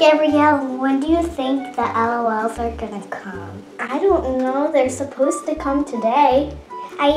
Gabrielle, when do you think the LOLs are gonna come? I don't know. They're supposed to come today. I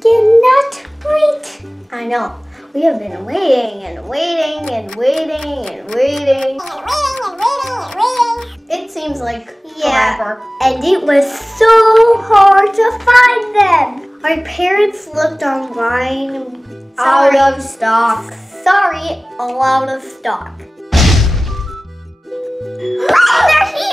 cannot wait. I know. We have been waiting and waiting and waiting and waiting. And waiting and waiting and waiting. It seems like Yeah. forever. And it was so hard to find them. Our parents looked online. Out of stock. Sorry, all out of stock.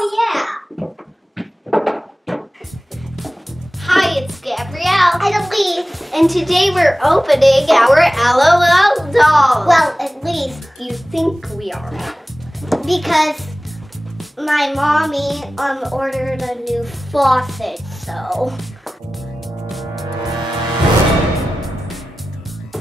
Oh yeah. Hi, it's Gabrielle. And Elise. And today we're opening our LOL doll. Well, at least you think we are. because my mommy um ordered a new faucet, so.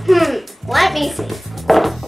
Hmm, let me see.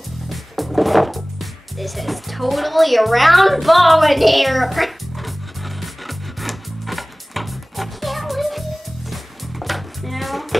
This is totally a round ball in here. Can't wait. Now,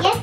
Yes,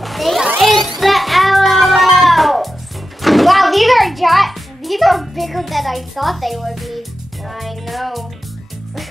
it's the LOLs. Wow, these are giant. These are bigger than I thought they would be. I know.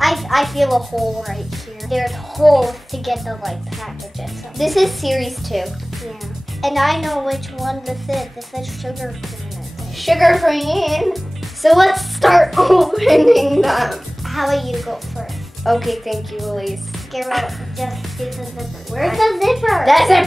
I I feel a hole right here. There's holes to get the like packages. This is series two. Yeah. And I know which one this is. This is sugar cream. Sugar cream. So let's start opening them. How about you go first? Okay, thank you, Elise. Get rid just do the zipper. Where's the zipper? That's it.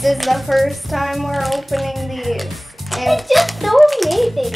This is the first time we're opening these. And It's just so amazing.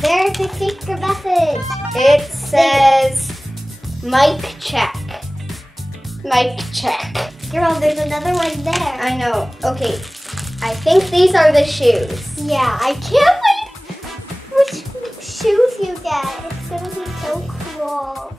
There's a secret message. it says mic check. Mic check. Girl, there's another one there. I know. Okay. I think these are the shoes. Yeah, I can't wait. Which shoes you get? It's gonna be so cool.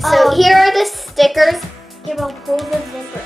So Oh. here are the stickers. Girl, pull the zipper.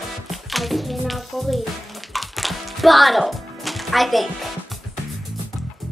I cannot believe it. Bottle, I think.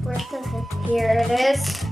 Where's the zipper? Here it is.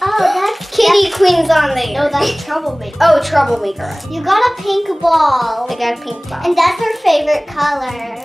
Oh, that's Kitty Queen's on there. No, that's troublemaker. Oh, troublemaker. You got a pink ball. I got a pink ball. And that's her favorite color.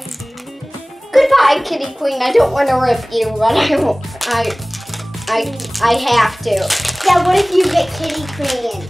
Goodbye, Kitty Queen. I don't want to rip you, but I, won't- I, I, I have to. Yeah, what if you get Kitty Queen?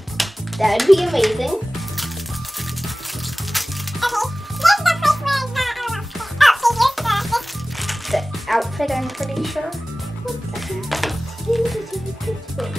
That'd be amazing. The outfit, I'm pretty sure.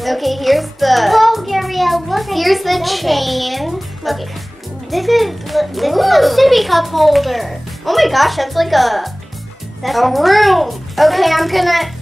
Okay, here's the Whoa, Gabrielle, look. I here's the chain. Look. Okay. This is this is a sippy cup holder. Oh my gosh, that's like a That's a room. Okay, I'm gonna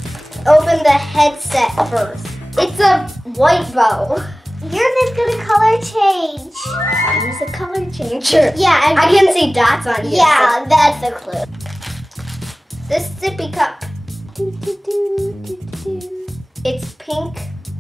open the headset first. It's a white bow. Yours is gonna color change. Use a color changer. Yeah, and I can see dots on here. yeah, that's a clue. This sippy cup. It's pink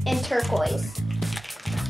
and turquoise.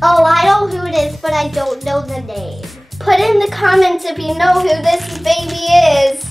Oh, I know who it is, but I don't know the name. Put in the comments if you know who this baby is.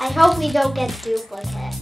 I hope we don't get duplicate.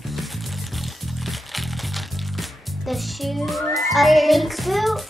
The shoes, a pink boot,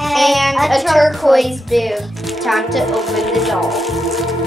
And, and, a, turquoise boot. Time to open the doll.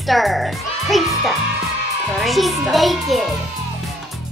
Prankster. Prankster. Prankster. She's naked.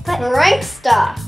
But Prankster.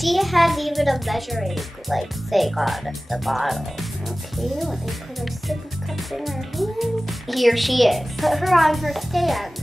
she has even a measuring like thing on the bottle. Okay, let me put her sippy cup in her hand. Here she is. Put her on her stand.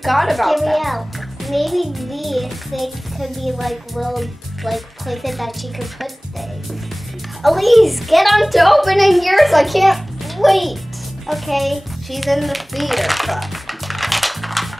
Forgot about that. Gabrielle, maybe these things could be like little like places that she could put things. Elise, get on to opening yours. I can't wait. Okay, She's in the theater club.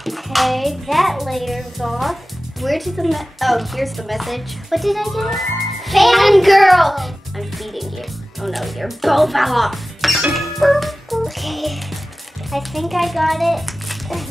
okay, that layer's off. Where did the oh? Here's the message. What did I get? Fangirl. I'm feeding you. Oh no, your bow fell off. Okay, I think I got it.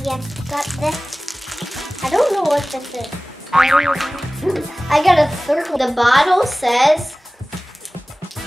Yes, got this. I don't know what this is. I got a circle. The bottle says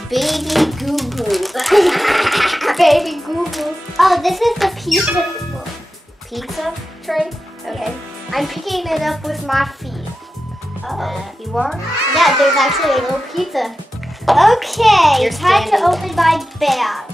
baby goo goo. baby goo goo. Oh, this is the pizza. Pizza tray? Okay. I'm picking it up with my feet. Oh. You are? Yeah, there's actually a little pizza. Okay, You're time to open my bag.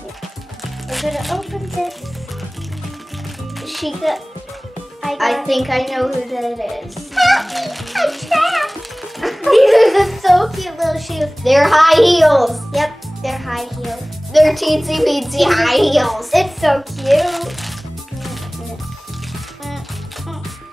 We're gonna open this. She got, I, I think I know who that is. Help me! I'm trapped. These are the so cute little shoes. They're high heels. Yep, they're high heels. They're teensy weensy high heels. It's so cute.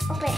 Open.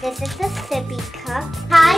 This is the sippy cup.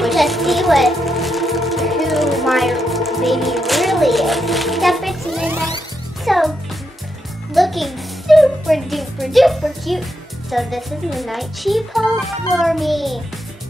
To see what who my baby So this is Midnight. She posed for me.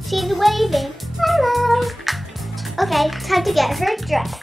She's waving. Hello. Okay, time to get her dressed.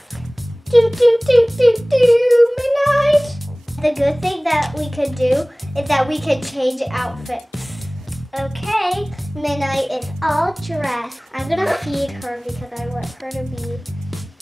Do do do do do midnight. The good thing that we could do is that we could change outfits. Okay, Midnight is all dressed. I'm gonna feed her because I want her to be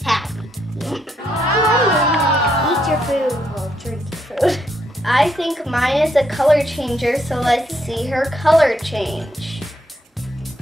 happy. Midnight. Eat your food. Well, drink your food. I think mine is a color changer, so let's see her color change.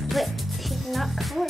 But she's not colored.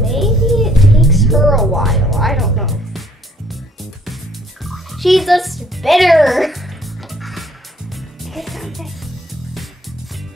Maybe it takes her a while. I don't know. She's a spitter.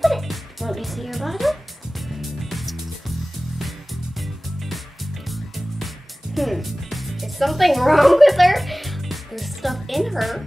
Let me see your bottle. Hmm. Is something wrong with her? There's stuff in her.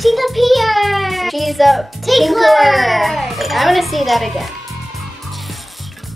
She's up here. She's a Tinkler. tinkler. Wait, I want to see that again.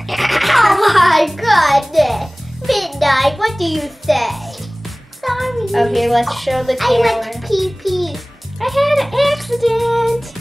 Oh my goodness. Midnight, what do you say? Sorry. Okay, let's show the camera. I went pee pee. I had an accident.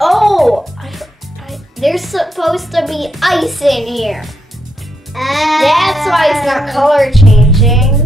Oh, I, I, there's supposed to be ice in here. That's why it's not Ah. color changing.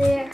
There.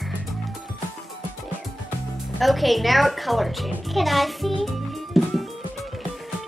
There. Okay, now it color changed. Can I see?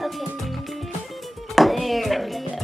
Okay. There we go.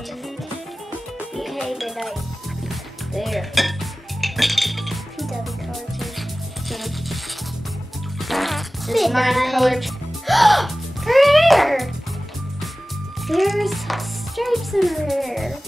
Okay, Midnight. There. PW color change. Hmm. This is my color. her hair. There's stripes in her hair.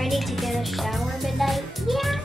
Ready to get a shower midnight? Yeah.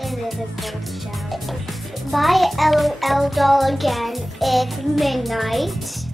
It is a cold shower. My LOL doll again is Midnight.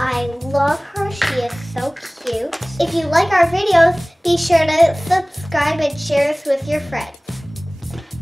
I love her. She is so cute. If you like our videos, be sure to subscribe and share us with your friends.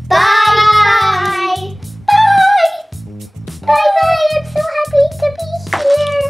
Bye! Bye! Bye bye! I'm so happy to be here.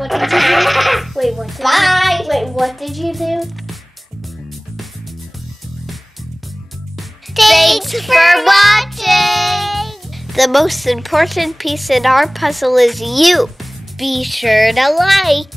What did you do? Wait, what did Bye. You, wait, what did you do? Thanks for watching! The most important piece in our puzzle is you. Be sure to like.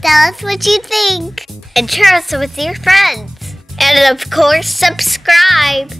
Tell us what you think. And share us with your friends. And of course, subscribe.